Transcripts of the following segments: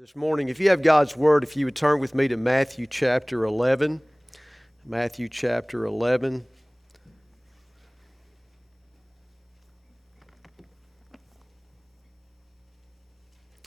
this morning. If you have God's Word, if you would turn with me to Matthew chapter 11. Matthew chapter 11.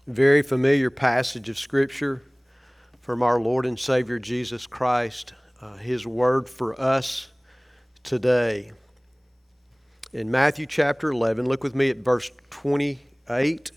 Very familiar passage of Scripture from our Lord and Savior Jesus Christ, uh, His Word for us today. In Matthew chapter 11, look with me at verse 28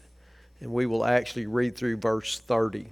and we will actually read through verse 30.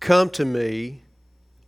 Come to me,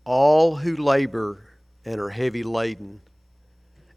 all who labor and are heavy laden,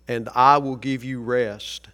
and I will give you rest.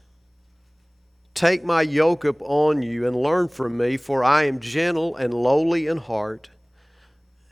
Take my yoke upon you and learn from me, for I am gentle and lowly in heart,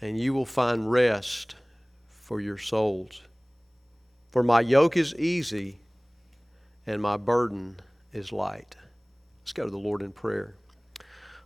and you will find rest for your souls. For my yoke is easy and my burden is light. Let's go to the Lord in prayer.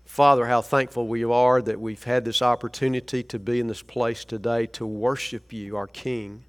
Father, how thankful we are that we've had this opportunity to be in this place today to worship you, our King,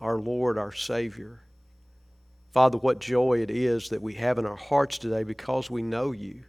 our Lord, our Savior. Father, what joy it is that we have in our hearts today because we know you.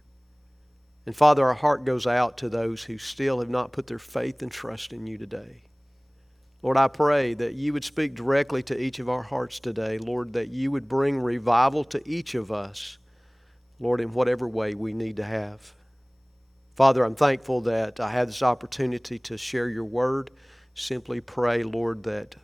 And Father, our heart goes out to those who still have not put their faith and trust in you today. Lord, I pray that you would speak directly to each of our hearts today. Lord, that you would bring revival to each of us Lord, in whatever way we need to have. Father, I'm thankful that I had this opportunity to share your word. Simply pray, Lord, that,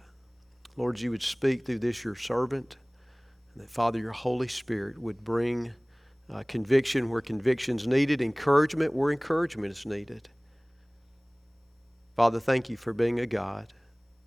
Lord, you would speak through this, your servant, and that, Father, your Holy Spirit would bring uh, conviction where conviction's needed, encouragement where encouragement is needed. Father, thank you for being a God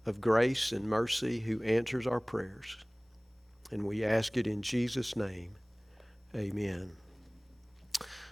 of grace and mercy who answers our prayers. And we ask it in Jesus' name. Amen.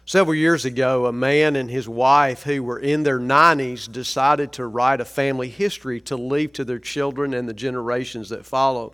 Several years ago, a man and his wife who were in their 90s decided to write a family history to leave to their children and the generations that followed.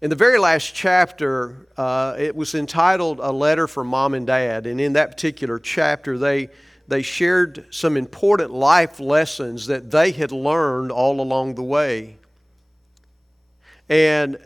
In the very last chapter, uh, it was entitled A Letter from Mom and Dad. And in that particular chapter, they, they shared some important life lessons that they had learned all along the way. And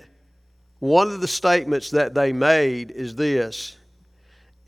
one of the statements that they made is this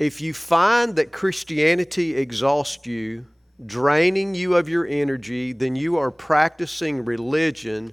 If you find that Christianity exhausts you, draining you of your energy, then you are practicing religion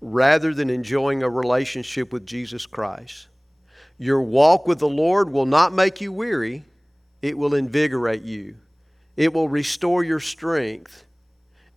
rather than enjoying a relationship with Jesus Christ. Your walk with the Lord will not make you weary, it will invigorate you, it will restore your strength,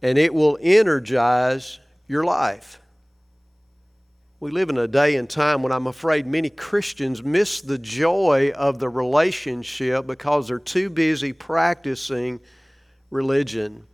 and it will energize your life. We live in a day and time when I'm afraid many Christians miss the joy of the relationship because they're too busy practicing religion.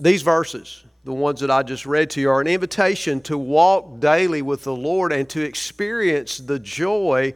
These verses, the ones that I just read to you, are an invitation to walk daily with the Lord and to experience the joy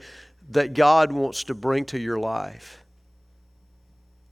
that God wants to bring to your life.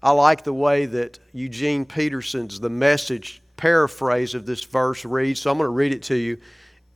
I like the way that Eugene Peterson's The Message paraphrase of this verse reads, so I'm going to read it to you.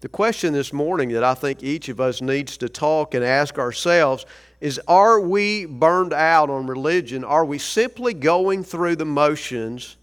The question this morning that I think each of us needs to talk and ask ourselves is are we burned out on religion? Are we simply going through the motions?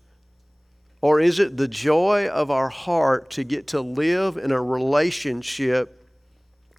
Or is it the joy of our heart to get to live in a relationship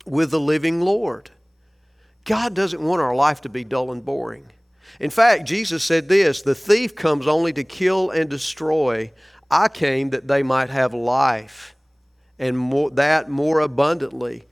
with the living Lord? God doesn't want our life to be dull and boring. In fact, Jesus said this The thief comes only to kill and destroy. I came that they might have life, and more, that more abundantly.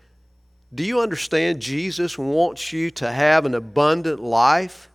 Do you understand? Jesus wants you to have an abundant life.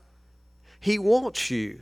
He wants you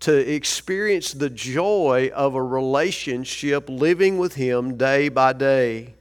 to experience the joy of a relationship living with Him day by day.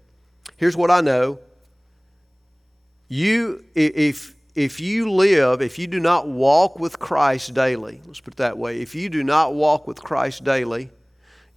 Here's what I know. You, if, if you live, if you do not walk with Christ daily, let's put it that way, if you do not walk with Christ daily,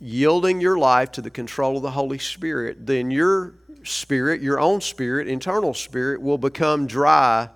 yielding your life to the control of the Holy Spirit, then your spirit, your own spirit, internal spirit, will become dry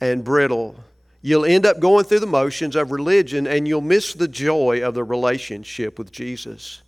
and brittle. You'll end up going through the motions of religion and you'll miss the joy of the relationship with Jesus.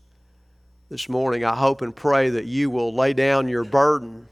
this morning, I hope and pray that you will lay down your burden,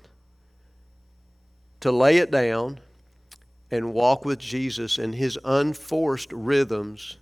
to lay it down and walk with Jesus in his unforced rhythms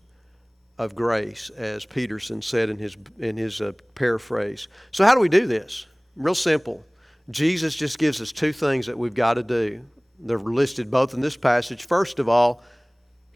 of grace, as Peterson said in his, in his uh, paraphrase. So, how do we do this? Real simple. Jesus just gives us two things that we've got to do. They're listed both in this passage. First of all,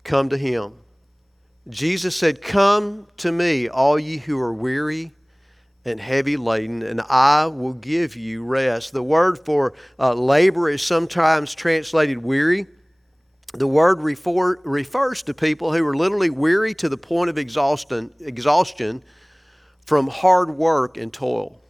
come to Him. Jesus said, Come to me, all ye who are weary and heavy laden, and I will give you rest. The word for uh, labor is sometimes translated weary. The word refer, refers to people who are literally weary to the point of exhaustion, exhaustion from hard work and toil.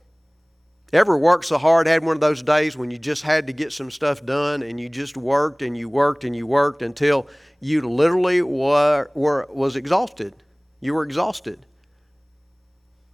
Ever worked so hard, had one of those days when you just had to get some stuff done and you just worked and you worked and you worked until you literally were, were was exhausted. You were exhausted.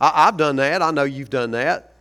I, I've done that. I know you've done that.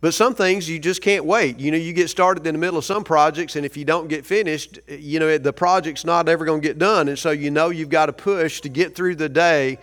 But some things you just can't wait. You know, you get started in the middle of some projects, and if you don't get finished, you know, the project's not ever going to get done. And so you know you've got to push to get through the day.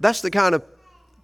That's the kind of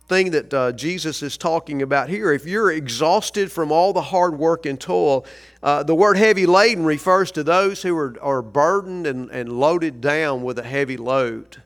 thing that uh, Jesus is talking about here. If you're exhausted from all the hard work and toil, uh, the word heavy laden refers to those who are, are burdened and, and loaded down with a heavy load.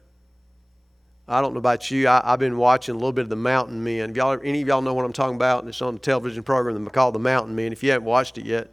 I don't know about you. I, have been watching a little bit of the Mountain Men. If y'all, any of y'all know what I'm talking about? It's on the television program called The Mountain Men. If you haven't watched it yet,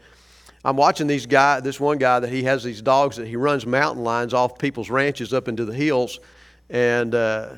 I'm watching these guy, this one guy that he has these dogs that he runs mountain lions off people's ranches up into the hills, and uh,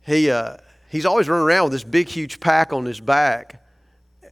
he uh, he's always running around with this big huge pack on his back,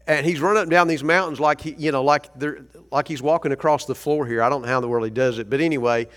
and he's running up and down these mountains like he you know like they're like he's walking across the floor here. I don't know how in the world he does it, but anyway,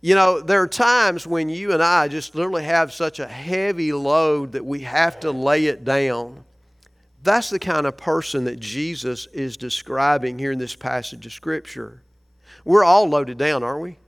you know, there are times when you and I just literally have such a heavy load that we have to lay it down. That's the kind of person that Jesus is describing here in this passage of Scripture. We're all loaded down, aren't we?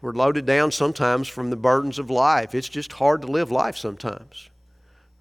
We're loaded down sometimes from the burdens of life. It's just hard to live life sometimes.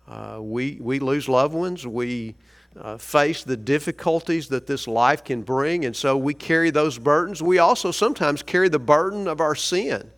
Uh, we, we lose loved ones. We uh, face the difficulties that this life can bring, and so we carry those burdens. We also sometimes carry the burden of our sin.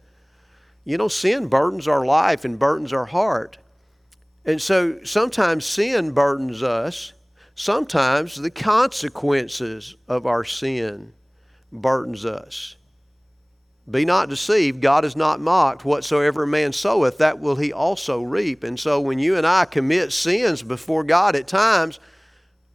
You know, sin burdens our life and burdens our heart. And so sometimes sin burdens us. Sometimes the consequences of our sin burdens us. Be not deceived, God is not mocked. Whatsoever a man soweth, that will he also reap. And so when you and I commit sins before God at times,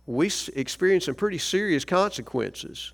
we experience some pretty serious consequences.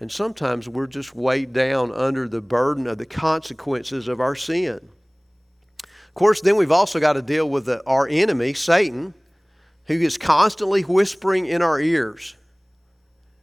And sometimes we're just weighed down under the burden of the consequences of our sin. Of course, then we've also got to deal with the, our enemy, Satan, who is constantly whispering in our ears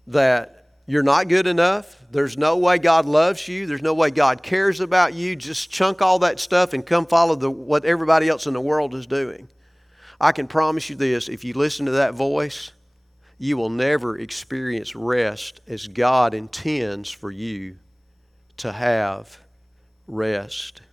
that you're not good enough. There's no way God loves you. There's no way God cares about you. Just chunk all that stuff and come follow the, what everybody else in the world is doing. I can promise you this if you listen to that voice, you will never experience rest as God intends for you to have rest.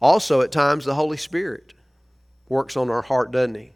Also, at times, the Holy Spirit works on our heart, doesn't He?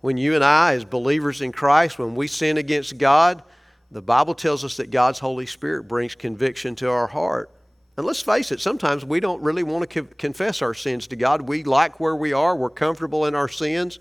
When you and I, as believers in Christ, when we sin against God, the Bible tells us that God's Holy Spirit brings conviction to our heart. And let's face it, sometimes we don't really want to confess our sins to God. We like where we are, we're comfortable in our sins.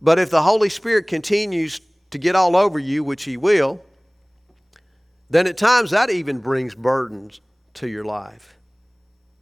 But if the Holy Spirit continues to get all over you, which He will, then at times that even brings burdens to your life.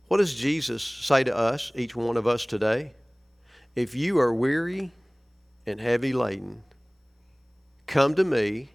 What does Jesus say to us, each one of us today? If you are weary and heavy laden, come to me,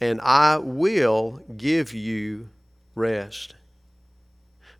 and I will give you rest.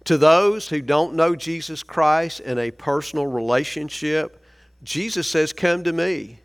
To those who don't know Jesus Christ in a personal relationship, Jesus says, Come to me.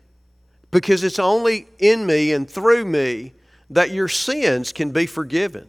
Because it's only in me and through me that your sins can be forgiven.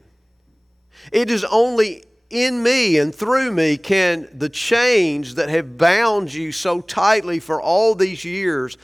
It is only in me and through me can the chains that have bound you so tightly for all these years,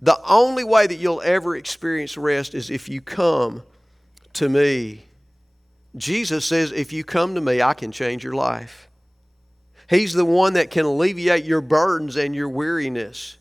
the only way that you'll ever experience rest is if you come to me. Jesus says, If you come to me, I can change your life. He's the one that can alleviate your burdens and your weariness.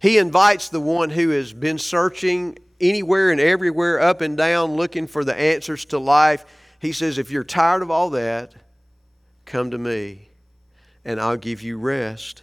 He invites the one who has been searching anywhere and everywhere, up and down, looking for the answers to life. He says, If you're tired of all that, come to me and I'll give you rest.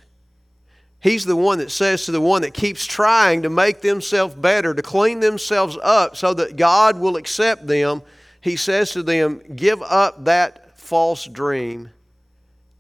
He's the one that says to the one that keeps trying to make themselves better, to clean themselves up so that God will accept them. He says to them, Give up that false dream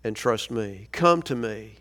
and trust me. Come to me,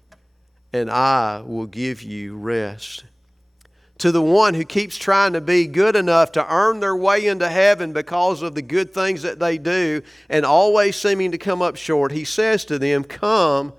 and I will give you rest. To the one who keeps trying to be good enough to earn their way into heaven because of the good things that they do and always seeming to come up short, he says to them, Come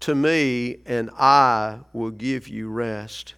to me, and I will give you rest.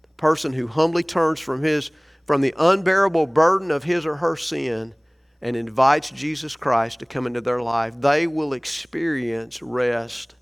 The person who humbly turns from, his, from the unbearable burden of his or her sin and invites Jesus Christ to come into their life, they will experience rest.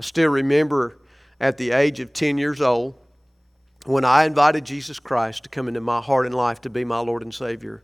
I still remember at the age of 10 years old when I invited Jesus Christ to come into my heart and life to be my Lord and Savior.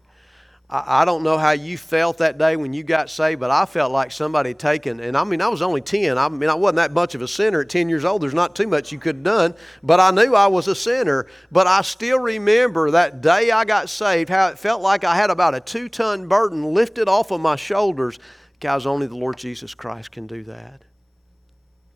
I, don't know how you felt that day when you got saved, but I felt like somebody taken, and I mean, I was only 10. I mean, I wasn't that much of a sinner at 10 years old. There's not too much you could have done, but I knew I was a sinner. But I still remember that day I got saved, how it felt like I had about a two ton burden lifted off of my shoulders. Guys, only the Lord Jesus Christ can do that.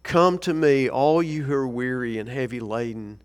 Come to me, all you who are weary and heavy laden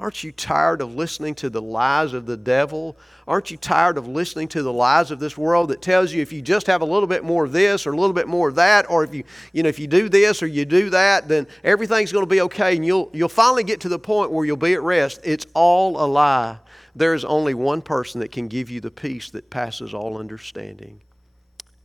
Aren't you tired of listening to the lies of the devil? Aren't you tired of listening to the lies of this world that tells you if you just have a little bit more of this or a little bit more of that, or if you, you know, if you do this or you do that, then everything's going to be okay and you'll, you'll finally get to the point where you'll be at rest? It's all a lie. There is only one person that can give you the peace that passes all understanding.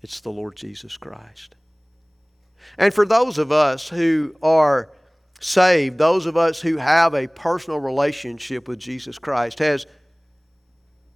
It's the Lord Jesus Christ. And for those of us who are saved, those of us who have a personal relationship with Jesus Christ, has,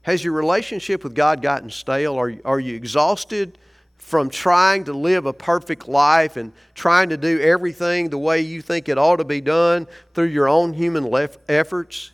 has your relationship with God gotten stale? Are, are you exhausted from trying to live a perfect life and trying to do everything the way you think it ought to be done through your own human efforts?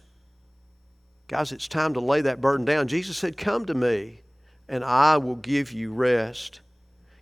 Guys, it's time to lay that burden down. Jesus said, Come to me, and I will give you rest.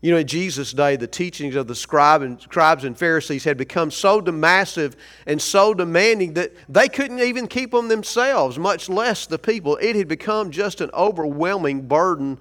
You know, in Jesus' day, the teachings of the scribe and, scribes and Pharisees had become so massive and so demanding that they couldn't even keep them themselves, much less the people. It had become just an overwhelming burden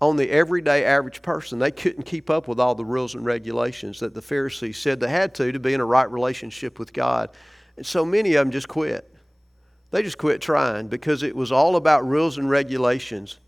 on the everyday average person. They couldn't keep up with all the rules and regulations that the Pharisees said they had to to be in a right relationship with God. And so many of them just quit. They just quit trying because it was all about rules and regulations.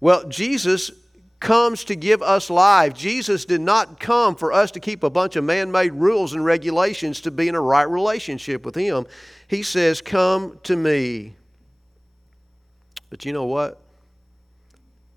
Well, Jesus comes to give us life. Jesus did not come for us to keep a bunch of man made rules and regulations to be in a right relationship with Him. He says, Come to me. But you know what?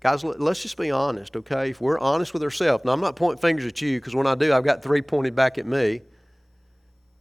Guys, let's just be honest, okay? If we're honest with ourselves, now I'm not pointing fingers at you because when I do, I've got three pointed back at me.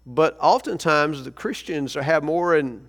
But oftentimes, the Christians have more in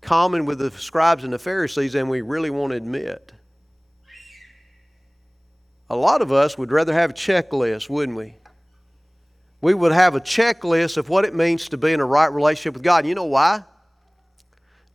common with the scribes and the Pharisees than we really want to admit. A lot of us would rather have a checklist, wouldn't we? We would have a checklist of what it means to be in a right relationship with God. You know why?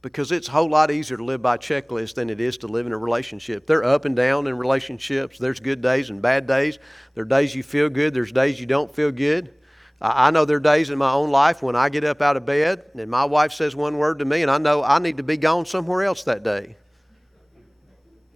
Because it's a whole lot easier to live by checklist than it is to live in a relationship. They're up and down in relationships. There's good days and bad days. There are days you feel good, there's days you don't feel good. I know there are days in my own life when I get up out of bed and my wife says one word to me, and I know I need to be gone somewhere else that day.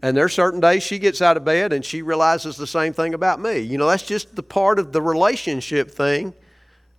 And there are certain days she gets out of bed and she realizes the same thing about me. You know, that's just the part of the relationship thing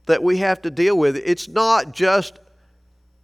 that we have to deal with. It's not just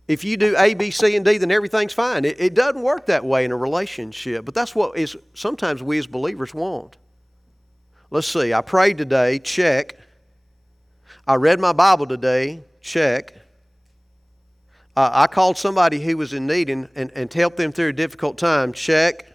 if you do A, B, C, and D, then everything's fine. It, it doesn't work that way in a relationship, but that's what is sometimes we as believers want. Let's see. I prayed today, check. I read my Bible today, check. Uh, I called somebody who was in need and, and, and helped them through a difficult time, check.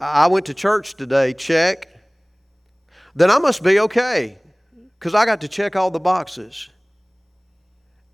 I went to church today, check. Then I must be okay because I got to check all the boxes.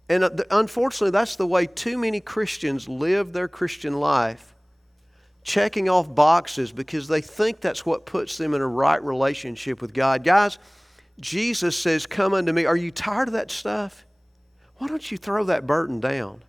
And uh, unfortunately, that's the way too many Christians live their Christian life, checking off boxes because they think that's what puts them in a right relationship with God. Guys, Jesus says, Come unto me. Are you tired of that stuff? Why don't you throw that burden down?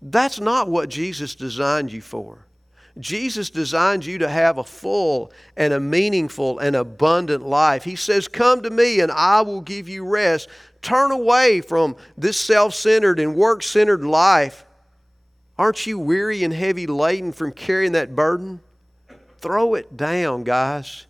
That's not what Jesus designed you for. Jesus designed you to have a full and a meaningful and abundant life. He says, Come to me and I will give you rest. Turn away from this self centered and work centered life. Aren't you weary and heavy laden from carrying that burden? Throw it down, guys.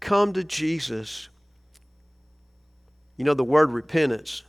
Come to Jesus. You know, the word repentance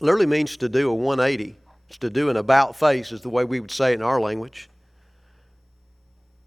literally means to do a 180. It's to do an about face, is the way we would say it in our language.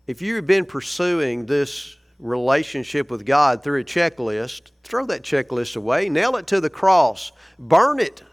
If you've been pursuing this relationship with God through a checklist, throw that checklist away, nail it to the cross, burn it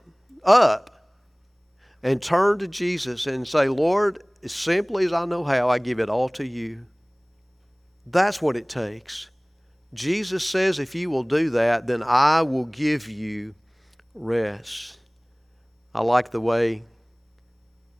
up, and turn to Jesus and say, Lord, as simply as I know how, I give it all to you. That's what it takes. Jesus says, if you will do that, then I will give you rest. I like the way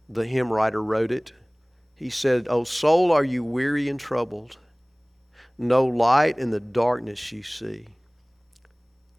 the hymn writer wrote it. He said, O soul, are you weary and troubled? No light in the darkness you see.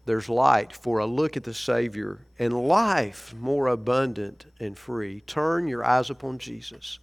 There's light for a look at the Savior and life more abundant and free. Turn your eyes upon Jesus.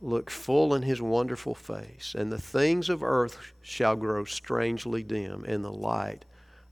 Look full in his wonderful face, and the things of earth shall grow strangely dim in the light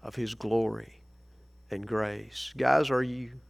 of his glory and grace. Guys, are you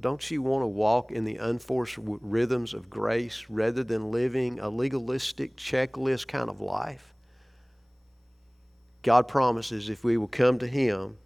don't you want to walk in the unforced rhythms of grace rather than living a legalistic checklist kind of life? God promises if we will come to Him,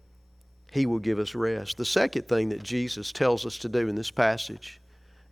He will give us rest. The second thing that Jesus tells us to do in this passage,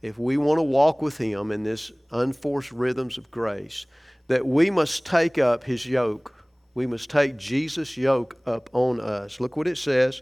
if we want to walk with Him in this unforced rhythms of grace, that we must take up His yoke. We must take Jesus' yoke up on us. Look what it says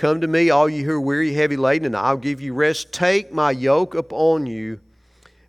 Come to me, all you who are weary, heavy laden, and I'll give you rest. Take my yoke upon you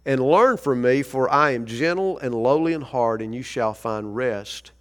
and learn from me, for I am gentle and lowly in heart, and you shall find rest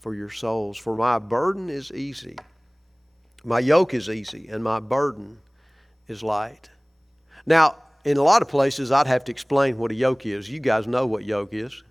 for your souls. For my burden is easy. My yoke is easy, and my burden is light. Now, in a lot of places, I'd have to explain what a yoke is. You guys know what yoke is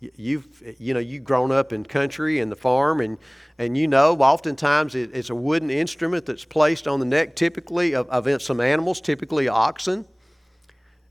you've you know you've grown up in country and the farm and and you know oftentimes it, it's a wooden instrument that's placed on the neck typically of, of some animals typically oxen.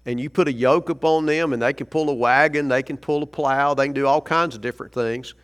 And you put a yoke upon them and they can pull a wagon they can pull a plow they can do all kinds of different things.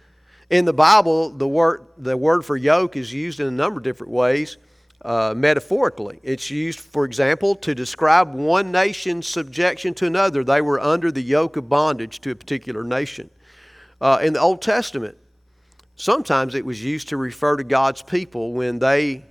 In the bible the word the word for yoke is used in a number of different ways uh, metaphorically. It's used, for example, to describe one nation's subjection to another. They were under the yoke of bondage to a particular nation. Uh, in the Old Testament, sometimes it was used to refer to God's people when they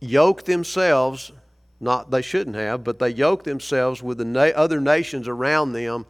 yoked themselves, not they shouldn't have, but they yoked themselves with the na- other nations around them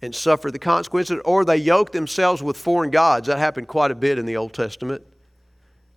and suffered the consequences, or they yoked themselves with foreign gods. That happened quite a bit in the Old Testament.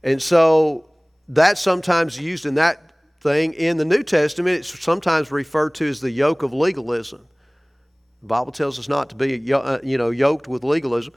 And so that's sometimes used in that thing. In the New Testament, it's sometimes referred to as the yoke of legalism. The Bible tells us not to be, uh, you know, yoked with legalism.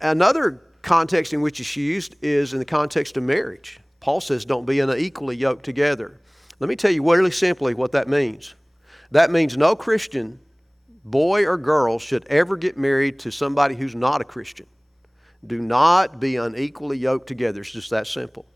Another context in which it's used is in the context of marriage. Paul says, "Don't be unequally yoked together." Let me tell you really simply what that means. That means no Christian boy or girl should ever get married to somebody who's not a Christian. Do not be unequally yoked together. It's just that simple.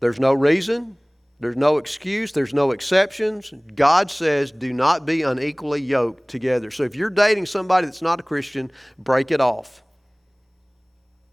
There's no reason, there's no excuse, there's no exceptions. God says, do not be unequally yoked together. So if you're dating somebody that's not a Christian, break it off.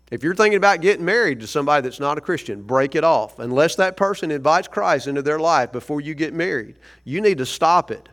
If you're thinking about getting married to somebody that's not a Christian, break it off. Unless that person invites Christ into their life before you get married, you need to stop it.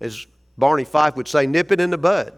As Barney Fife would say, nip it in the bud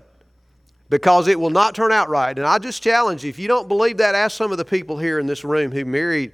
because it will not turn out right. And I just challenge you if you don't believe that, ask some of the people here in this room who married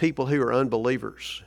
people who are unbelievers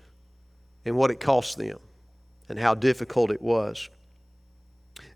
and what it cost them and how difficult it was.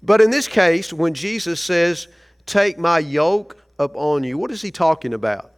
But in this case, when Jesus says, Take my yoke upon you, what is he talking about?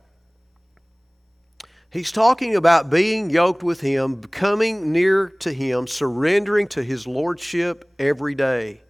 He's talking about being yoked with Him, coming near to Him, surrendering to His Lordship every day.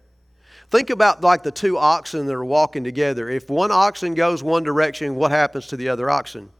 Think about like the two oxen that are walking together. If one oxen goes one direction, what happens to the other oxen?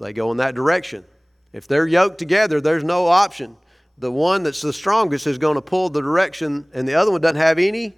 They go in that direction. If they're yoked together, there's no option. The one that's the strongest is going to pull the direction, and the other one doesn't have any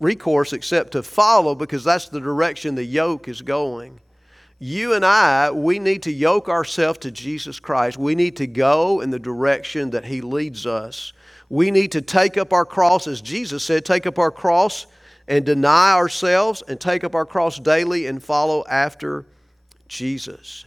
recourse except to follow because that's the direction the yoke is going. You and I, we need to yoke ourselves to Jesus Christ. We need to go in the direction that He leads us. We need to take up our cross, as Jesus said, take up our cross and deny ourselves and take up our cross daily and follow after Jesus.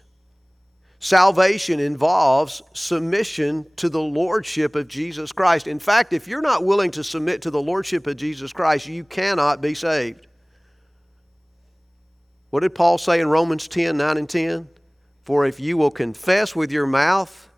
Salvation involves submission to the Lordship of Jesus Christ. In fact, if you're not willing to submit to the Lordship of Jesus Christ, you cannot be saved. What did Paul say in Romans 10 9 and 10? For if you will confess with your mouth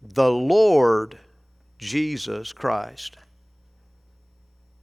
the Lord Jesus Christ.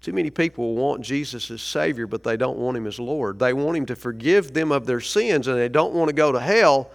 Too many people want Jesus as Savior, but they don't want Him as Lord. They want Him to forgive them of their sins, and they don't want to go to hell,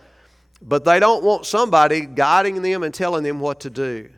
but they don't want somebody guiding them and telling them what to do.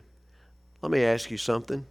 Let me ask you something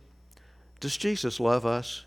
Does Jesus love us?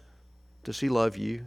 Does He love you?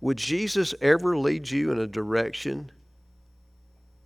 Would Jesus ever lead you in a direction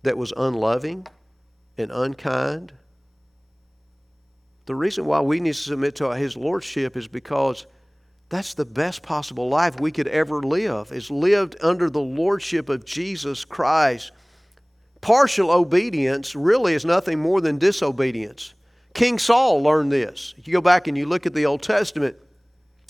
that was unloving and unkind? The reason why we need to submit to His Lordship is because that's the best possible life we could ever live, is lived under the Lordship of Jesus Christ. Partial obedience really is nothing more than disobedience. King Saul learned this. If you go back and you look at the Old Testament,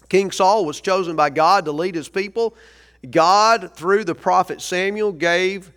King Saul was chosen by God to lead his people. God, through the prophet Samuel, gave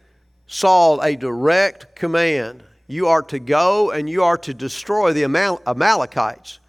Saul a direct command. You are to go and you are to destroy the Amalekites.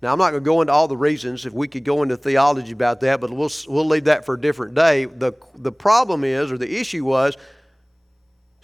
Now, I'm not going to go into all the reasons. If we could go into theology about that, but we'll, we'll leave that for a different day. The, the problem is, or the issue was,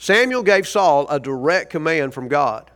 Samuel gave Saul a direct command from God.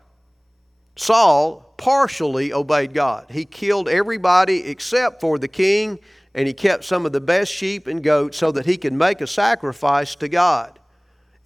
Saul partially obeyed God. He killed everybody except for the king, and he kept some of the best sheep and goats so that he could make a sacrifice to God.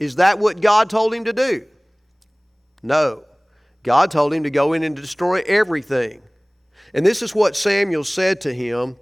Is that what God told him to do? No. God told him to go in and destroy everything. And this is what Samuel said to him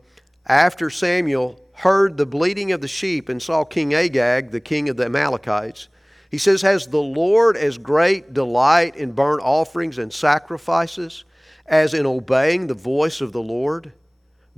after Samuel heard the bleating of the sheep and saw King Agag, the king of the Amalekites. He says, Has the Lord as great delight in burnt offerings and sacrifices as in obeying the voice of the Lord?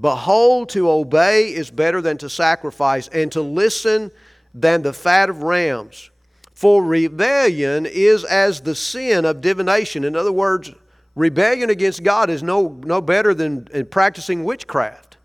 Behold, to obey is better than to sacrifice, and to listen than the fat of rams. For rebellion is as the sin of divination. In other words, Rebellion against God is no, no better than practicing witchcraft.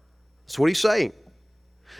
That's what he's saying.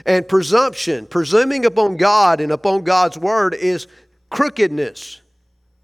And presumption, presuming upon God and upon God's word, is crookedness.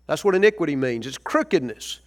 That's what iniquity means it's crookedness.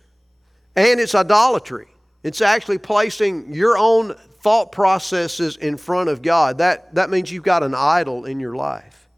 And it's idolatry. It's actually placing your own thought processes in front of God. That, that means you've got an idol in your life.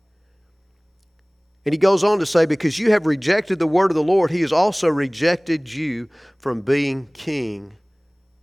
And he goes on to say, Because you have rejected the word of the Lord, he has also rejected you from being king.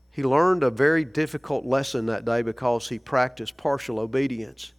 He learned a very difficult lesson that day because he practiced partial obedience.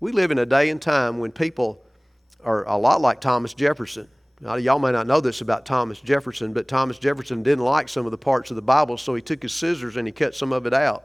We live in a day and time when people are a lot like Thomas Jefferson. Now, y'all may not know this about Thomas Jefferson, but Thomas Jefferson didn't like some of the parts of the Bible, so he took his scissors and he cut some of it out.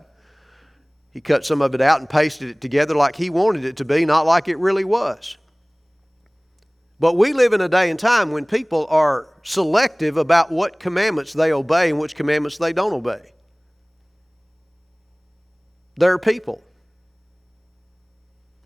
He cut some of it out and pasted it together like he wanted it to be, not like it really was. But we live in a day and time when people are selective about what commandments they obey and which commandments they don't obey. There are people.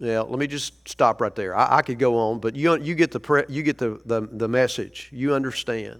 Yeah, let me just stop right there. I, I could go on, but you, you get, the, you get the, the, the message. You understand.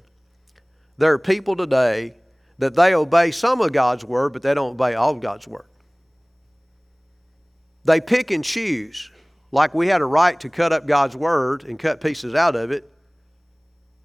There are people today that they obey some of God's word, but they don't obey all of God's word. They pick and choose like we had a right to cut up God's word and cut pieces out of it,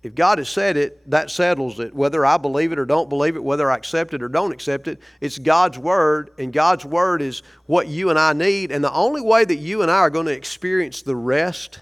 if God has said it, that settles it. Whether I believe it or don't believe it, whether I accept it or don't accept it, it's God's Word, and God's Word is what you and I need. And the only way that you and I are going to experience the rest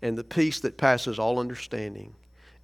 and the peace that passes all understanding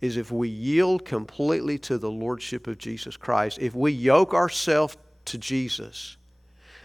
is if we yield completely to the Lordship of Jesus Christ, if we yoke ourselves to Jesus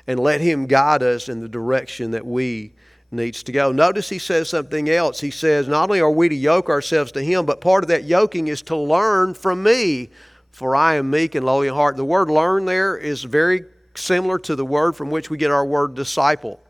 and let Him guide us in the direction that we needs to go. Notice he says something else. He says, Not only are we to yoke ourselves to him, but part of that yoking is to learn from me, for I am meek and lowly in heart. The word learn there is very similar to the word from which we get our word disciple.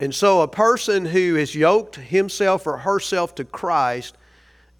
And so a person who has yoked himself or herself to Christ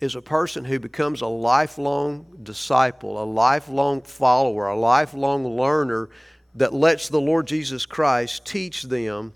is a person who becomes a lifelong disciple, a lifelong follower, a lifelong learner that lets the Lord Jesus Christ teach them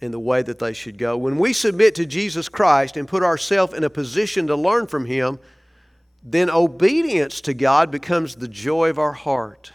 in the way that they should go. When we submit to Jesus Christ and put ourselves in a position to learn from Him, then obedience to God becomes the joy of our heart.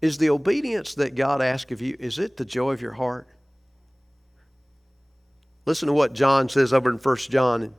Is the obedience that God asks of you, is it the joy of your heart? Listen to what John says over in 1 John. He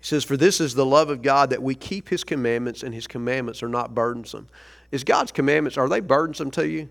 says, For this is the love of God that we keep His commandments, and His commandments are not burdensome. Is God's commandments, are they burdensome to you?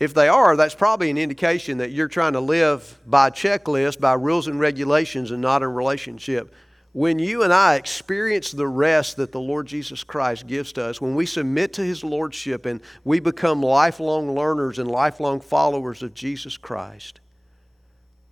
If they are, that's probably an indication that you're trying to live by checklist, by rules and regulations, and not in relationship When you and I experience the rest that the Lord Jesus Christ gives to us, when we submit to His Lordship and we become lifelong learners and lifelong followers of Jesus Christ,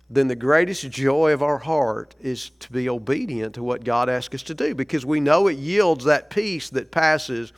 then the greatest joy of our heart is to be obedient to what God asks us to do because we know it yields that peace that passes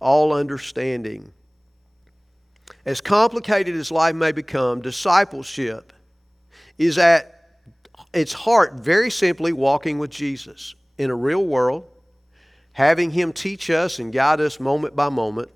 all understanding. As complicated as life may become, discipleship is at its heart very simply walking with Jesus in a real world, having Him teach us and guide us moment by moment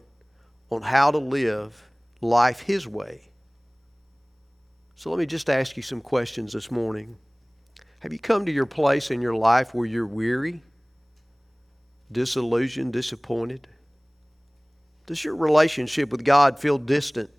on how to live life His way. So let me just ask you some questions this morning. Have you come to your place in your life where you're weary, disillusioned, disappointed? Does your relationship with God feel distant?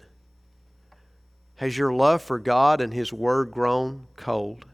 Has your love for God and His Word grown cold?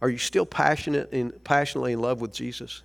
Are you still passionate in, passionately in love with Jesus?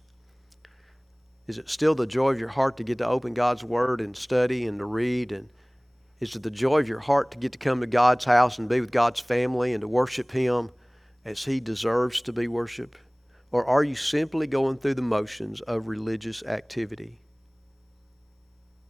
Is it still the joy of your heart to get to open God's Word and study and to read? And is it the joy of your heart to get to come to God's house and be with God's family and to worship Him as He deserves to be worshiped? Or are you simply going through the motions of religious activity?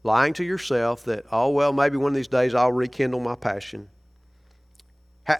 Lying to yourself that, oh, well, maybe one of these days I'll rekindle my passion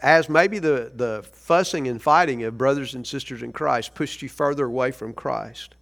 has maybe the, the fussing and fighting of brothers and sisters in Christ pushed you further away from Christ?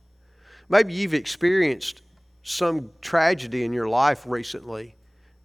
Maybe you've experienced some tragedy in your life recently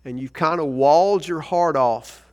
and you've kind of walled your heart off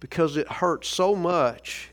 because it hurts so much.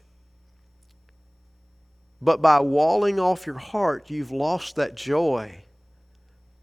But by walling off your heart, you've lost that joy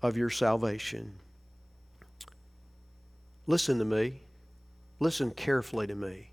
of your salvation. Listen to me. Listen carefully to me.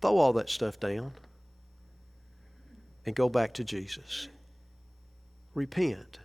Throw all that stuff down and go back to Jesus. Repent.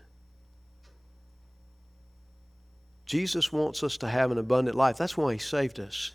Jesus wants us to have an abundant life. That's why He saved us.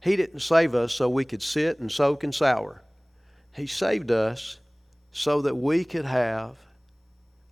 He didn't save us so we could sit and soak and sour. He saved us so that we could have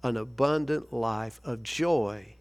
an abundant life of joy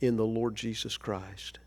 in the Lord Jesus Christ.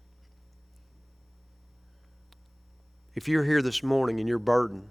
If you're here this morning and you're burdened,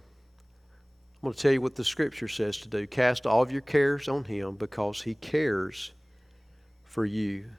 I'm going to tell you what the Scripture says to do. Cast all of your cares on Him because He cares for you.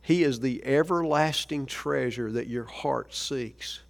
He is the everlasting treasure that your heart seeks.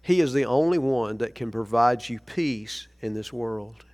He is the only one that can provide you peace in this world.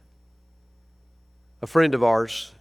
A friend of ours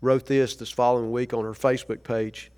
wrote this this following week on her Facebook page.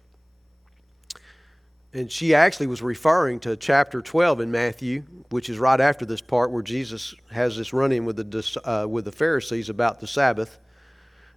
And she actually was referring to chapter 12 in Matthew, which is right after this part where Jesus has this run in with the, uh, with the Pharisees about the Sabbath.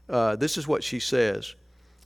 Uh, this is what she says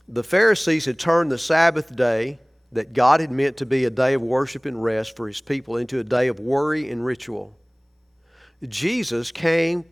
The Pharisees had turned the Sabbath day that God had meant to be a day of worship and rest for his people into a day of worry and ritual. Jesus came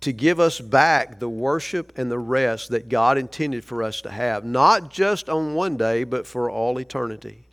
to give us back the worship and the rest that God intended for us to have, not just on one day, but for all eternity.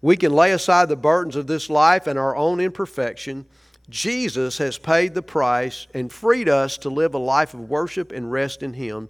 We can lay aside the burdens of this life and our own imperfection. Jesus has paid the price and freed us to live a life of worship and rest in Him,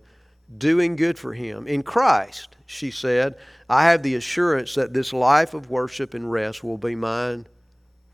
doing good for Him. In Christ, she said, I have the assurance that this life of worship and rest will be mine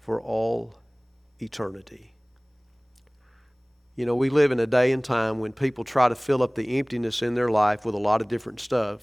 for all eternity. You know, we live in a day and time when people try to fill up the emptiness in their life with a lot of different stuff.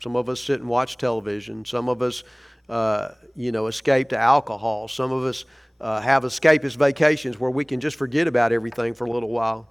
Some of us sit and watch television. Some of us, uh, you know, escape to alcohol. Some of us uh, have escapist vacations where we can just forget about everything for a little while.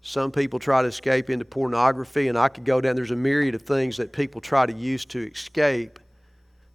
Some people try to escape into pornography, and I could go down. There's a myriad of things that people try to use to escape,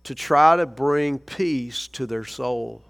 to try to bring peace to their soul.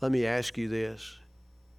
Let me ask you this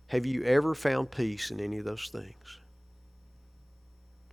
have you ever found peace in any of those things?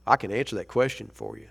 I can answer that question for you.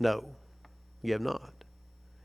No, you have not.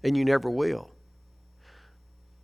And you never will.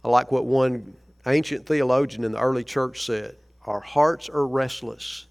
I like what one ancient theologian in the early church said Our hearts are restless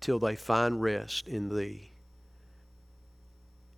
till they find rest in Thee.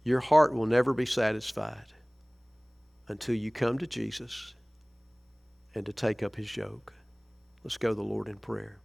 Your heart will never be satisfied until you come to Jesus and to take up His yoke. Let's go to the Lord in prayer.